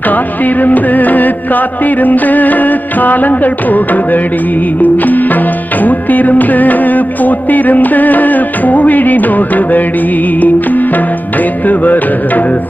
காத்திருந்து காத்திருந்து காலங்கள் போகுதடி. பூத்திருந்து பூத்திருந்து பூவிழி நோகுதடி. நேத்து வர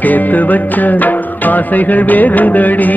சேர்த்து வச்ச ஆசைகள் வேகுதடி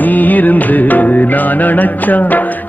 நீ இருந்து நான் அணைச்சா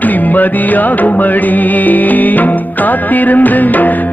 நிம்மதியாகுமடி. காத்திருந்து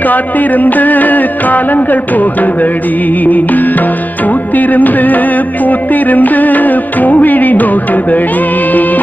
காத்திருந்து காலங்கள் போகுதடி. பூத்திருந்து பூத்திருந்து பூவிழி நோகுதடி.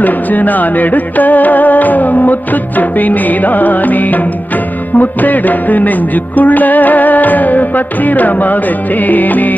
முக்குளிச்சு நான் எடுத்த முத்துச்சுப்பி நீதானே. முத்தெடுத்து நெஞ்சுக்குள்ள பத்திரமா வச்சேனே.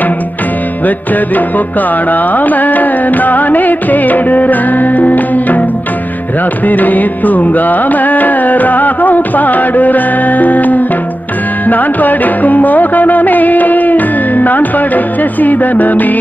வச்சது இப்போ காணாம நானே தேடுறேன். ராத்திரி தூங்காம ராகம் பாடுறேன். நான் படிக்கும் மோகனமே நான் படைச்ச சீதனமே.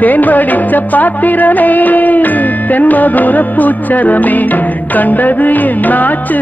தேன் படிச்ச பாத்திரமே தென்மதுர பூச்சரமே கண்டது என்னாச்சு?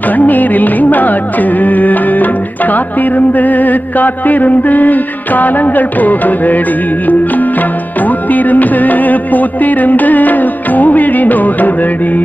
கண்ணீரில் நின்னாச்சு. காத்திருந்து காத்திருந்து காலங்கள் போகுதடி. பூத்திருந்து பூத்திருந்து பூவிழி நோகுதடி.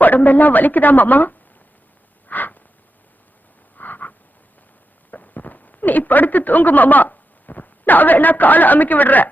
உடம்பெல்லாம் வலிக்குதா மாமா? நீ படுத்து தூங்கு மாமா. நான் வேணா காலை அமைக்க விடுறேன்.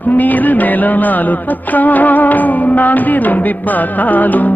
நீரு நிலனாலும் நாலு பக்கம் நான் திரும்பி பார்த்தாலும்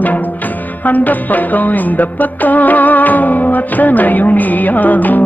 அந்த பக்கம் இந்த பக்கம் அத்தனையும் நீயாகும்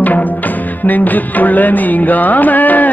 நெஞ்சுக்குள்ள நீங்காம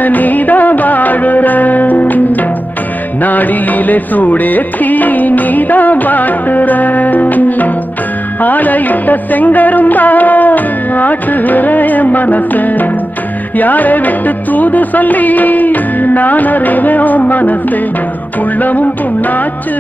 நீதான் வாழுற. நாடியிலே சூடேத்தி நீதான் வாட்டுற. ஆளையிட்ட செங்கரும்பா ஆட்டுகிற என் மனச. யாரை விட்டு தூது சொல்லி நான் அறிவேன் மனசு. உள்ளமும் புண்ணாச்சு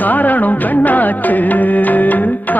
காரணம் பெண்ணாச்சு.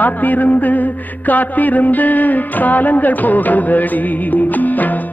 காத்திருந்து காத்திருந்து காலங்கள் போகுதடி.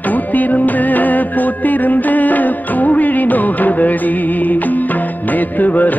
பூத்திருந்து பூத்திருந்து பூவிழி நோகுதடி. நேத்து வர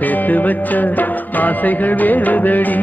சேர்த்து வச்ச ஆசைகள் வேறுதடி.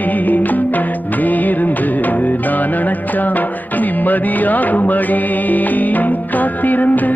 நீ இருந்து நான் நினைச்சா நிம்மதியாகுமடி. காத்திருந்து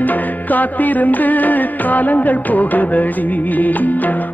காத்திருந்து காலங்கள் போகுதடி.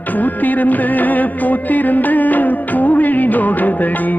பூத்திருந்து பூத்திருந்து பூவிழி நோகுதடி